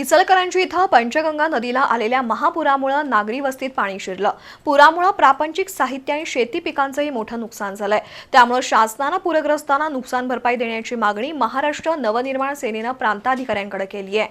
इचलकरंजी इथं पंचगंगा नदीला आलेल्या महापुरामुळे नागरी वस्तीत पाणी शिरलं. पुरामुळे प्रापंचिक साहित्य आणि शेती पिकांचंही मोठं नुकसान झालंय. त्यामुळे शासनानं पूरग्रस्तांना नुकसान भरपाई देण्याची मागणी महाराष्ट्र नवनिर्माण सेनेनं प्रांताधिकाऱ्यांकडे केली आहे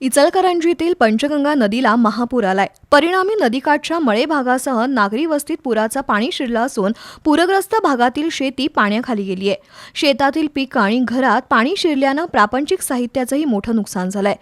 इचलकरंजीतील पंचगंगा नदीला महापूर आलाय. परिणामी नदीकाठच्या मळे भागासह नागरी वस्तीत पुराचं पाणी शिरलं असून पूरग्रस्त भागातील शेती पाण्याखाली गेली आहे. शेतातील पिकं आणि घरात पाणी शिरल्यानं प्रापंचिक साहित्याचंही मोठं नुकसान झालंय.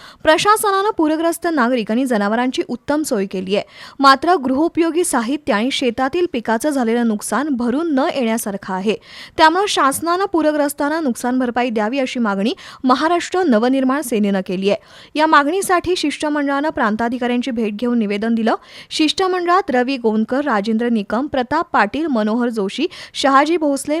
प्रशासनानं पूरग्रस्त नागरिक आणि जनावरांची उत्तम सोय केली आहे. मात्र गृहोपयोगी साहित्य आणि शेतातील पिकाचं झालेलं नुकसान भरून न येण्यासारखं आहे. त्यामुळे शासनानं पूरग्रस्तांना नुकसान भरपाई द्यावी अशी मागणी महाराष्ट्र नवनिर्माण सेनेनं केली आहे. या मागणीसाठी शिष्टमंडळानं प्रांताधिकाऱ्यांची भेट घेऊन निवेदन दिलं. शिष्टमंडळात रवी गोंदकर राजेंद्र निकम प्रताप पाटील मनोहर जोशी शहाजी भोसले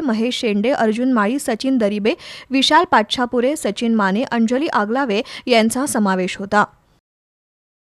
महेश शेंडे अर्जुन माळी सचिन दरिबे विशाल पाच्छापुरे सचिन माने अंजली आगलावे यांचा समावेश होता.